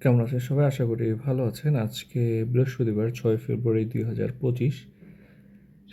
কেমন আছেন সবাই? আশা করি ভালো আছেন। আজকে বৃহস্পতিবার ছয় ফেব্রুয়ারি দুই হাজার পঁচিশ।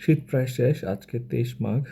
শীত প্রায় শেষ, আজকে তেইশ মাঘ।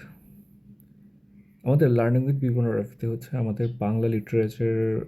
আমাদের লার্নিং উইথ বিবরণীতে হচ্ছে আমাদের বাংলা লিটারেচার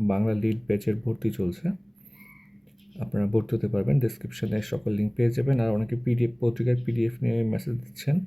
বাংলা লিড ব্যাচের ভর্তি চলছে। আপনারা ভর্তি হতে পারবেন। ডিসক্রিপশানে সকল লিঙ্ক পেয়ে যাবেন। আর অনেকে পিডিএফ পত্রিকার পিডিএফ নিয়ে মেসেজ দিচ্ছেন।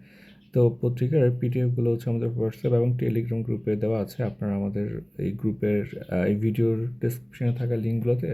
তো পত্রিকার পিডিএফগুলো হচ্ছে আমাদের হোয়াটসঅ্যাপ এবং টেলিগ্রাম গ্রুপে দেওয়া আছে। আপনারা আমাদের এই গ্রুপের এই ভিডিওর ডিসক্রিপশানে থাকা লিঙ্কগুলোতে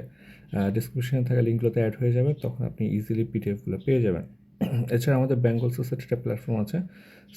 ডিসক্রিপশানে থাকা লিঙ্কগুলোতে অ্যাড হয়ে যাবে, তখন আপনি ইজিলি পিডিএফগুলো পেয়ে যাবেন। এছাড়া আমাদের বেঙ্গল সোসাইটির প্ল্যাটফর্ম আছে।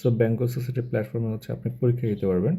সো বেঙ্গল সোসাইটির প্ল্যাটফর্মে হচ্ছে আপনি পরীক্ষা দিতে পারবেন।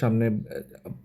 সামনে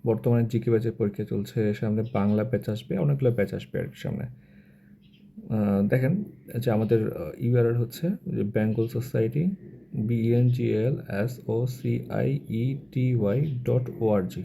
বর্তমানে জিকে ব্যাচের পরীক্ষা চলছে, সামনে বাংলা ব্যাচ আসবে, অনেকগুলো ব্যাচ আসবে আর কি সামনে। দেখেন যে আমাদের ইউআরএল হচ্ছে যে Bengal society BNGL S O C I E T Y dot ORG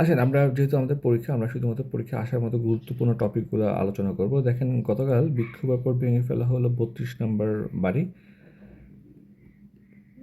আসেন, আমরা যেহেতু আমাদের পরীক্ষা, আমরা শুধুমাত্র পরীক্ষা আসার মতো গুরুত্বপূর্ণ টপিকগুলো আলোচনা করব। দেখেন, গতকাল বিক্ষোভের পর ভেঙে ফেলা হলো বত্রিশ নম্বর বাড়ি।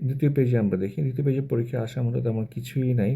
দ্বিতীয় পেজে আমরা দেখি, দ্বিতীয় পেজে পরীক্ষা আসার মতো তেমন কিছুই নাই।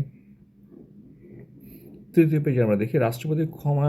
তৃতীয় পেজে আমরা দেখি রাষ্ট্রপতির ক্ষমা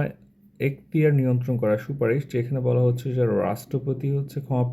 এখতিয়ার নিয়ন্ত্রণ করার সুপারিশ, যেখানে বলা হচ্ছে যে রাষ্ট্রপতি হচ্ছে ক্ষমা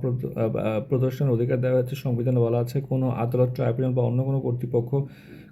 প্রদর্শন অধিকার দেওয়া হচ্ছে। সংবিধানে বলা আছে, কোনো আদালত, ট্রাইব্যুনাল বা অন্য কোনো কর্তৃপক্ষ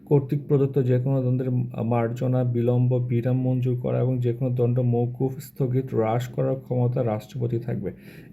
কর্তৃক প্রদত্ত যে কোনো দণ্ডের মার্জনা, বিলম্ব, বিরাম মঞ্জুর করা এবং যে কোনো দণ্ড, মৌকুফ, স্থগিত, হ্রাস করার ক্ষমতা রাষ্ট্রপতি থাকবে।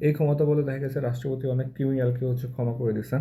এই ক্ষমতা বলে দেখা গেছে রাষ্ট্রপতি অনেক ক্রিমিনালকে হচ্ছে ক্ষমা করে দিচ্ছে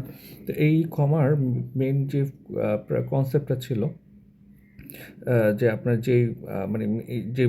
তো এই ক্ষমার মেন যে কনসেপ্টটা ছিল যে আপনার যে মানে যে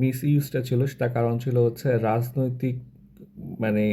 মিস ইউজটা ছিল সেটা কারণ ছিল হচ্ছে রাজনৈতিক মানে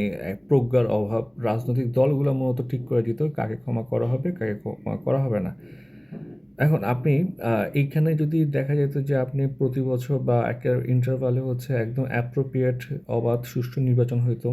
প্রজ্ঞার অভাব। রাজনৈতিক দলগুলো মূলত ঠিক করে দিত, কাকে ক্ষমা করা হবে, কাকে ক্ষমা করা হবে না। এখন আপনি এইখানে যদি দেখা যেত যে আপনি প্রতি বছর বা একটা ইন্টারভালে হচ্ছে একদম অ্যাপ্রোপ্রিয়েট অবাধ সুষ্ঠু নির্বাচন হইতো।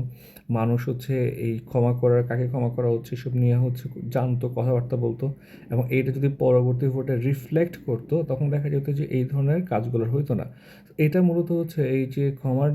মানুষ হচ্ছে এই ক্ষমা করার, কাকে ক্ষমা করা হচ্ছে এসব নিয়ে হচ্ছে জানতো, কথাবার্তা বলতো এবং এইটা যদি পরবর্তী ভোটে রিফ্লেক্ট করতো তখন দেখা যেত যে এই ধরনের কাজগুলো হইতো না। এটা মূলত হচ্ছে এই যে ক্ষমার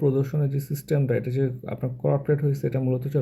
প্রদর্শনের যে সিস্টেমটা এটা যে আপনার করাপ্টেড হয়েছে এটা মূলত হচ্ছে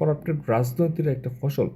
করাপ্টেড রাজনীতির একটা ফসল।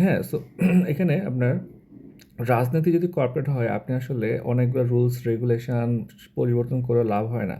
হ্যাঁ সো এখানে আপনার রাজনীতি যদি কর্পোরেট হয়, আপনি আসলে অনেকগুলো রুলস রেগুলেশন পরিবর্তন করে লাভ হয় না।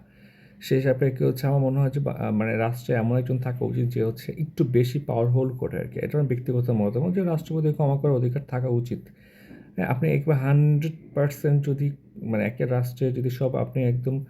সেই হিসাবে সাপেক্ষে হচ্ছে, আমার মনে হয় যে মানে রাষ্ট্রে এমন একজন থাকা উচিত যে হচ্ছে একটু বেশি পাওয়ার হোল্ড করে আর কি এটা আমার ব্যক্তিগত মতামত যে রাষ্ট্রপতি ক্ষমা করার অধিকার থাকা উচিত। হ্যাঁ আপনি একবার হান্ড্রেড পার্সেন্ট যদি মানে একটা রাষ্ট্রে যদি সব আপনি একদম,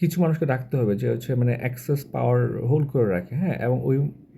কিছু মানুষকে রাখতে হবে যে হচ্ছে মানে অ্যাক্সেস পাওয়ার হোল্ড করে রাখে। হ্যাঁ এবং ওই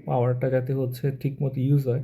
পাওয়ারটা যাতে হচ্ছে ঠিকমতো ইউজ হয়,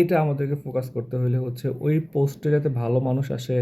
এটা আমাদেরকে ফোকাস করতে হলে হচ্ছে ওই পোস্টে যাতে ভালো মানুষ আসে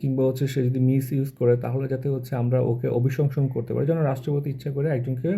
কিংবা হচ্ছে সে যদি মিস ইউজ করে, তাহলে যাতে হচ্ছে আমরা ওকে অভিশংসন করতে পারি। যেন রাষ্ট্রপতি ইচ্ছা করে একজনকে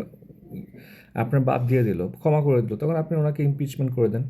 আপনার বাদ দিয়ে দিল, ক্ষমা করে দিল, তখন আপনি ওনাকে ইমপিচমেন্ট করে দেন।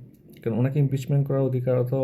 কারণ ওনাকে ইমপিচমেন্ট করার অধিকার তো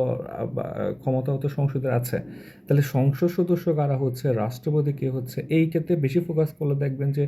ক্ষমতাও তো সংসদের আছে। তাহলে সংসদ সদস্য কারা হচ্ছে? রাষ্ট্রপতি কে হচ্ছে? এই ক্ষেত্রে বেশি ফোকাস করলে দেখবেন যে,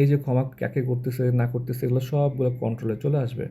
এই যে ক্ষমা কাকে করতেছে, না করতেছে, এগুলো সবগুলো কন্ট্রোলে চলে আসবে।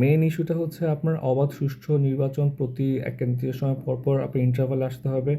মেন ইস্যুটা হচ্ছে আপনার অবাধ, সুষ্ঠু নির্বাচন প্রতি এক সময় পরপর আপনি ইন্টারভালে আসতে হবে।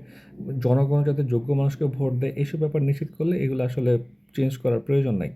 জনগণ যাতে যোগ্য মানুষকে ভোট দেয় এইসব ব্যাপার নিশ্চিত করলে এগুলো আসলে চেঞ্জ করার প্রয়োজন নাই।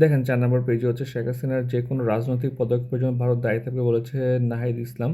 দেখেন, চার নম্বর পেজে হচ্ছে শেখ হাসিনার যে কোনো রাজনৈতিক পদক্ষেপের জন্য ভারত দায়ী থাকবে বলেছে নাহিদ ইসলাম।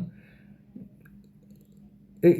এই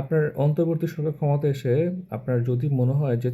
আপনার অন্তর্বর্তী সরকার ক্ষমতা এসে আপনার যদি মনে হয় যে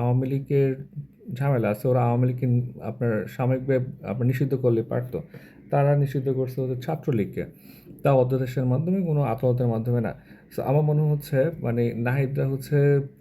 আওয়ামী লীগের ঝামেলা আছে, ওরা আওয়ামী লীগকে আপনার সাময়িকভাবে আপনার নিষিদ্ধ করলে পারতো। তারা নিষিদ্ধ করছে হচ্ছে ছাত্রলীগকে। তা অধ্যাদেশের মাধ্যমে কোনো আদালতের মাধ্যমে না। সো আমার মনে হচ্ছে মানে নাহিদরা হচ্ছে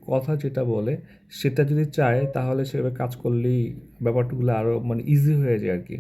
কথা যেটা বলে, সেটা যদি চায়, তাহলে সেভাবে কাজ করলেই ব্যাপারগুলো আরও মানে ইজি হয়ে যায় আর কি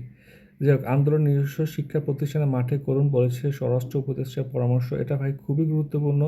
যাই হোক, আন্দোলন নিজস্ব শিক্ষা প্রতিষ্ঠানে মাঠে করুন বলেছে স্বরাষ্ট্র উপদেষ্টার পরামর্শ। এটা ভাই খুবই গুরুত্বপূর্ণ।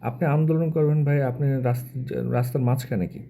আপনি আন্দোলন করবেন ভাই, আপনি রাস্তা, রাস্তার মাঝখানে কি?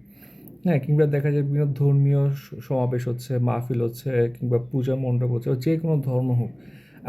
হ্যাঁ কিংবা দেখা যায় বিভিন্ন ধর্মীয় সমাবেশ হচ্ছে, মাহফিল হচ্ছে, কিংবা পূজা মণ্ডপ হচ্ছে যে কোনো ধর্ম হোক।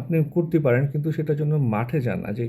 আপনি করতে পারেন, কিন্তু সেটার জন্য মাঠে যান না। যে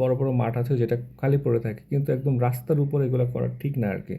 বড় বড় মাঠ আছে যেটা খালি পড়ে থাকে, কিন্তু একদম রাস্তার উপর এগুলো করা ঠিক না আর কি।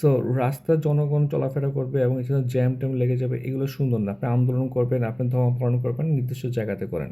সো রাস্তার জনগণ চলাফেরা করবে এবং এছাড়া জ্যাম ট্যাম লেগে যাবে, এগুলো সুন্দর না। আপনি আন্দোলন করবেন, আপনি ধর্মপালন করবেন, নির্দিষ্ট জায়গাতে করেন।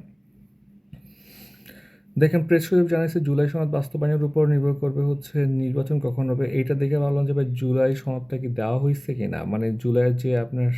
দেখেন প্রেস সচিব জানিয়েছে জুলাই সনদ বাস্তবায়নের উপর নির্ভর করবে হচ্ছে নির্বাচন কখন হবে। এইটা দেখে ভাবলাম যে, ভাই, জুলাই সনদটা কি দেওয়া হয়েছে কি না? মানে জুলাইয়ের যে আপনার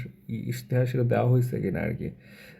ইশতেহার সেটা দেওয়া হয়েছে কি না আর কি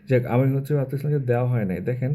যাক, আমি হচ্ছে ভাবতেছিলাম যে দেওয়া হয় নাই। দেখেন,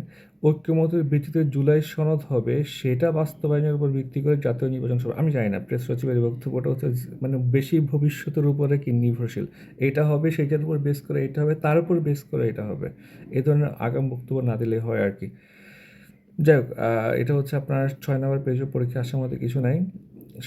ঐক্যমতের ভিত্তিতে জুলাই সনদ হবে, সেটা বাস্তবায়নের উপর ভিত্তি করে জাতীয় নির্বাচন সভা। আমি জানি না প্রেস সচিবের বক্তব্যটা হচ্ছে মানে বেশি ভবিষ্যতের উপরে কি নির্ভরশীল? এটা হবে সেটার উপর বেস করে এটা হবে, তার উপর বেস করে এটা হবে। এ ধরনের আগাম বক্তব্য না দিলে হয় আর কি যাই হোক এটা হচ্ছে আপনার ছয় নম্বর পেজ অফ পরীক্ষা আসার মতো কিছু নাই।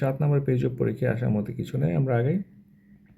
সাত নম্বর পেজ অফ পরীক্ষা আসার মতো কিছু নেই, আমরা আগে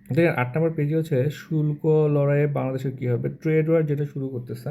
দেখেন, আট নম্বর পেজে হচ্ছে, শুল্ক লড়াইয়ে বাংলাদেশের কী হবে? ট্রেড ওয়ার যেটা শুরু করতেছে,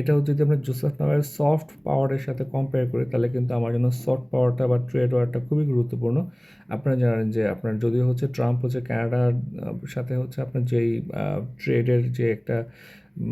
এটা হচ্ছে যদি আমরা জোসেফ নামের সফট পাওয়ারের সাথে কম্পেয়ার করি, তাহলে কিন্তু আমার জন্য সফট পাওয়ারটা বা ট্রেড ওয়ারটা খুবই গুরুত্বপূর্ণ। আপনারা জানেন যে আপনার যদিও হচ্ছে ট্রাম্প হচ্ছে কানাডার সাথে হচ্ছে আপনার যেই ট্রেডের যে একটা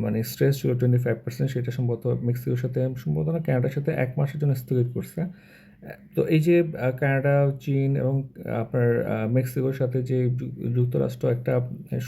মানে স্ট্রেস ছিল টোয়েন্টি ফাইভ পার্সেন্ট সেটা সম্ভবত মেক্সিকোর সাথে, সম্ভবত না কানাডার সাথে এক মাসের জন্য স্থগিত করছে। তো এই যে কানাডা চীন এবং আপনার মেক্সিকোর সাথে যে যুক্তরাষ্ট্র একটা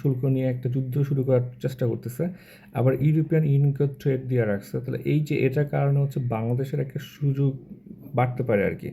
শুল্ক নিয়ে একটা যুদ্ধ শুরু করার চেষ্টা করতেছে, আবার ইউরোপিয়ান ইউনিয়নকে থ্রেড দিয়ে রাখছে। তাহলে এই যে, এটার কারণে হচ্ছে বাংলাদেশের একটা সুযোগ বাড়তে পারে আর কি।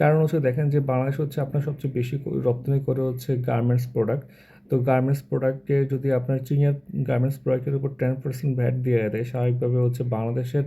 কারণ হচ্ছে দেখেন যে, বাংলাদেশ হচ্ছে আপনার সবচেয়ে বেশি রপ্তানি করে হচ্ছে গার্মেন্টস প্রোডাক্ট তো গার্মেন্টস প্রোডাক্টে যদি আপনার চীনের গার্মেন্টস প্রোডাক্টের উপর টেন পার্সেন্ট ভ্যাট দিয়ে দেয়, স্বাভাবিকভাবে হচ্ছে বাংলাদেশের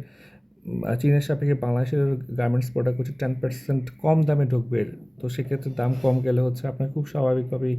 চীনের সাপেক্ষে বাংলাদেশের গার্মেন্টস প্রোডাক্ট হচ্ছে টেন পার্সেন্ট কম দামে ঢুকবে। তো সেক্ষেত্রে দাম কম গেলে হচ্ছে আপনার খুব স্বাভাবিকভাবেই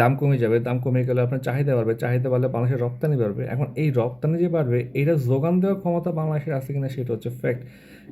দাম কমে যাবে। দাম কমে গেলে আপনার চাহিদা বাড়বে। চাহিদা বাড়লে বাংলাদেশের রপ্তানি বাড়বে। এখন এই রপ্তানি যে বাড়বে এটা যোগান দেওয়ার ক্ষমতা বাংলাদেশের আছে কিনা সেটা হচ্ছে ফ্যাক্ট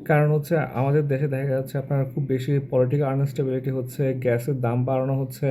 কারণ হচ্ছে আমাদের দেশে দেখা যাচ্ছে আপনার খুব বেশি পলিটিক্যাল আনস্টেবিলিটি হচ্ছে, গ্যাসের দাম বাড়ানো হচ্ছে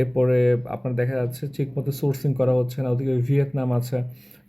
এরপরে আপনার দেখা যাচ্ছে ঠিকমতো সোর্সিং করা হচ্ছে না, ওদিকে ভিয়েতনাম আছে।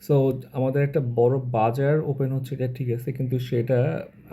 সো আমাদের একটা বড় বাজার ওপেন হচ্ছে, এটা ঠিক আছে, কিন্তু সেটা,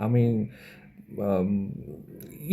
আমি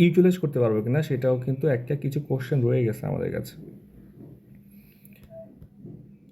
ইউটিলাইজ করতে পারব কিনা, সেটাও কিন্তু একটা কিছু কোশ্চেন রয়ে গেছে আমাদের কাছে।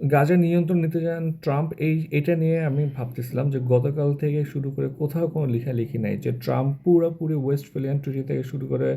গাজা নিয়ন্ত্রণ নিতে যান ট্রাম্প, এই, এটা নিয়ে আমি ভাবতেছিলাম যে গতকাল থেকে শুরু করে কোথাও কোনো লেখালেখি নাই, যে ট্রাম্প পুরোপুরি ওয়েস্ট ফিলিয়ান ট্রিটি থেকে শুরু করে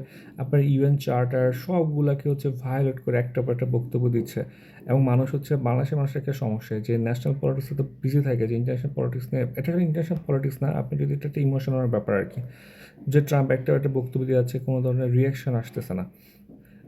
আপনার ইউএন চার্টার সবগুলাকে হচ্ছে ভায়োলেট করে একটা পর একটা বক্তব্য দিচ্ছে। এবং মানুষ হচ্ছে, বাংলাদেশের মানুষের একটা সমস্যা, যে ন্যাশনাল পলিটিক্সে তো বিজি থাকে, যে ইন্টারন্যাশনাল পলিটিক্স নিয়ে, এটা ইন্টারন্যাশনাল পলিটিক্স না, আপনি যদি এটা একটা ইমোশনাল ব্যাপার আর কি, যে ট্রাম্প একটা একটা বক্তব্য দিয়ে যাচ্ছে, কোনো ধরনের রিয়াকশন আসতেছে না।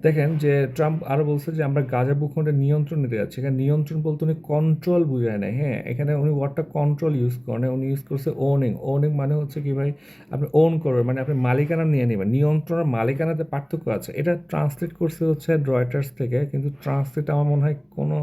দেখেন যে ট্রাম্প আরও বলছে যে আমরা গাজা ভূখণ্ডে নিয়ন্ত্রণ নিতে যাচ্ছি। এখানে নিয়ন্ত্রণ বলতে উনি কন্ট্রোল বুঝায় নেয় হ্যাঁ এখানে উনি ওয়ার্ডটা কন্ট্রোল ইউজ করেন। উনি ইউজ করছে ওনিং ওনিং মানে হচ্ছে কি ভাই? আপনি ওন করবেন। মানে আপনি মালিকানা নিয়ে নেবেন। নিয়ন্ত্রণ আর মালিকানাতে পার্থক্য আছে। এটা ট্রান্সলেট করছে হচ্ছে ড্রয়টার্স থেকে। কিন্তু ট্রান্সলেট আমার মনে হয় কোনো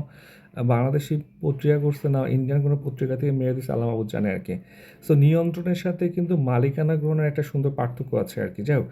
বাংলাদেশি পত্রিকা করছে না, ইন্ডিয়ান কোনো পত্রিকা থেকে মেয়ে দিচ্ছে আলাম আবু জানে আর কি। সো নিয়ন্ত্রণের সাথে কিন্তু মালিকানা গ্রহণের একটা সুন্দর পার্থক্য আছে আর কি। যাই হোক,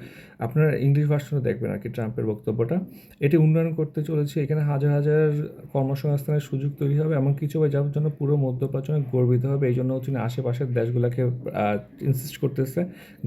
আপনারা ইংলিশ ভার্সনে দেখবেন আর কি ট্রাম্পের বক্তব্যটা। এটি উন্নয়ন করতে চলেছে, এখানে হাজার হাজার কর্মসংস্থানের সুযোগ তৈরি হবে, এমন কিছু হবে যার জন্য পুরো মধ্যপ্রাচনে গর্বিত হবে। এই জন্য হচ্ছে আশেপাশের দেশগুলোকে ইনসিস্ট করতেছে,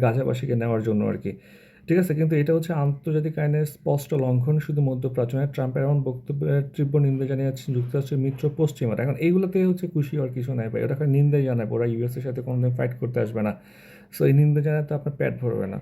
গাজাবাসীকে নেওয়ার জন্য আর কি। ঠিক আছে, কিন্তু এটা হচ্ছে আন্তর্জাতিক আইনের স্পষ্ট লঙ্ঘন শুধু মধ্যপ্রাচনে ট্রাম্পের এমন বক্তব্যের তীব্র নিন্দা জানিয়েছেন যুক্তরাষ্ট্রের মিত্র পশ্চিমারা। এখন এইগুলোতে হচ্ছে খুশি আর কিছু নাই ভাই ওটা নিন্দা জানাবে ওরা ইউএসের সাথে কোনোদিন ফাইট করতে আসবে না। সো এই নিন্দা জানায় জানাতে আপনার প্যাট ভরবে না।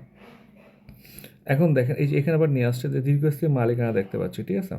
এখন দেখেন, এই যে এখানে আবার নিয়ে আসছে যে দীর্ঘস্থায়ী মালিকানা দেখতে পাচ্ছি, ঠিক আছে?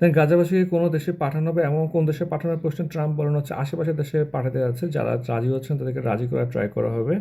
দেন গাজাবাসীকে কোনো দেশে পাঠানো হবে এমন কোন দেশে পাঠানোর প্রশ্ন ট্রাম্প বলেন হচ্ছে আশেপাশের দেশে পাঠাতে যাচ্ছে, যারা রাজি হচ্ছেন তাদেরকে রাজি করার ট্রাই করা হবে।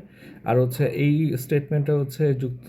আর হচ্ছে এই স্টেটমেন্টটা হচ্ছে যুক্ত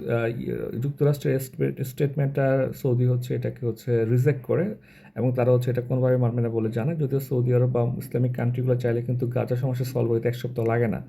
যুক্তরাষ্ট্রের স্টেটমেন্টটা সৌদি হচ্ছে এটাকে হচ্ছে রিজেক্ট করে এবং তারা হচ্ছে এটা কোনোভাবে মানবে না বলে জানে যদিও সৌদি আরব বা ইসলামিক কান্ট্রিগুলো চাইলে কিন্তু গাজা সমস্যা সলভ হইতে এক সপ্তাহ লাগে না।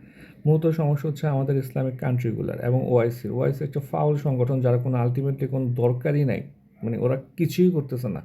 মূলত সমস্যা হচ্ছে আমাদের ইসলামিক কান্ট্রিগুলোর এবং ওআইসি। ওআইসি একটা ফাউল সংগঠন যারা কোনো আলটিমেটলি কোনো দরকারই নাই। মানে ওরা কিছুই করতেছে না।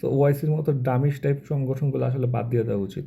তো ওআইসির মতো ডামিশ টাইপ সংগঠনগুলো আসলে বাদ দিয়ে দেওয়া উচিত।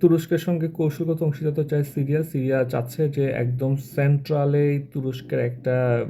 তুরস্কের সঙ্গে কৌশলগত অংশীদারতা চায় সিরিয়া। সিরিয়া চাচ্ছে যে একদম সেন্ট্রালে তুরস্কের একটা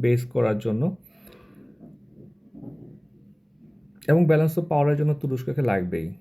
বেস করার জন্য। এবং ব্যালেন্স অফ পাওয়ারের জন্য তুরস্ককে লাগবেই।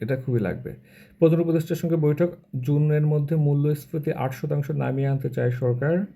এটা খুবই লাগবে। প্রধান উপদেষ্টার সঙ্গে বৈঠক। জুনের মধ্যে মূল্যস্ফীতি আট শতাংশ নামিয়ে আনতে চায় সরকার।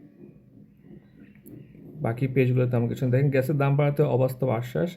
বাকি পেজগুলোতে আমাকে কিছু দেখেন, গ্যাসের দাম বাড়াতে অবাস্তব আশ্বাস।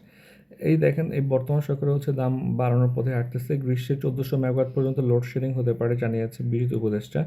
এই দেখেন, এই বর্তমান সরকার হচ্ছে দাম বাড়ানোর পথে হাঁটতেছে। গ্রীষ্মে চোদ্দোশো মেগাওয়াট পর্যন্ত লোডশেডিং হতে পারে জানিয়েছে বিদ্যুৎ উপদেষ্টা।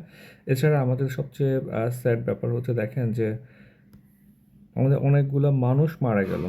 এছাড়া আমাদের সবচেয়ে স্যাড ব্যাপার হচ্ছে দেখেন যে আমাদের অনেকগুলো মানুষ মারা গেল।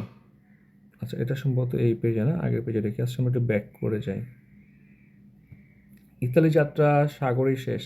আচ্ছা এটা সম্ভবত এই পেজে না? আগের পেজে রেখে আমরা একটু ব্যাক করে যাই। ইতালি যাত্রা সাগরই শেষ।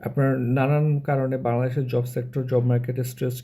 আপনার নানান কারণে বাংলাদেশের জব সেক্টর জব মার্কেটে স্ট্রেস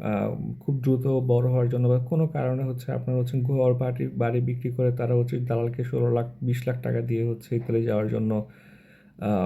আহ, খুব দ্রুত বড় হওয়ার জন্য বা কোনো কারণে হচ্ছে আপনার হচ্ছে ঘর বাড়ি বাড়ি বিক্রি করে তারা হচ্ছে দালালকে ষোলো লাখ বিশ লাখ টাকা দিয়ে হচ্ছে ইতালি যাওয়ার জন্য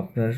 আপনার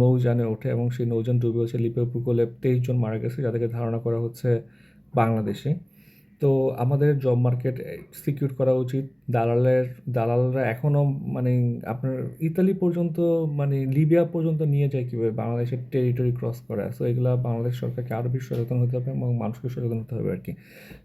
নৌযানে ওঠে এবং সেই নৌযান ডুবে হচ্ছে লিপে উপকূলে তেইশ জন মারা গেছে যাদেরকে ধারণা করা হচ্ছে বাংলাদেশে। তো আমাদের জব মার্কেট সিকিউর করা উচিত। দালালের, দালালরা এখনও মানে আপনার ইতালি পর্যন্ত মানে লিবিয়া পর্যন্ত নিয়ে যায় কীভাবে? বাংলাদেশের টেরিটরি ক্রস করা। সো এগুলো বাংলাদেশ সরকারকে আরও বেশি সচেতন হতে হবে এবং মানুষকে সচেতন হতে হবে আর কি।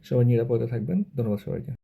সবাই নিরাপদে থাকবেন। ধন্যবাদ সবাইকে।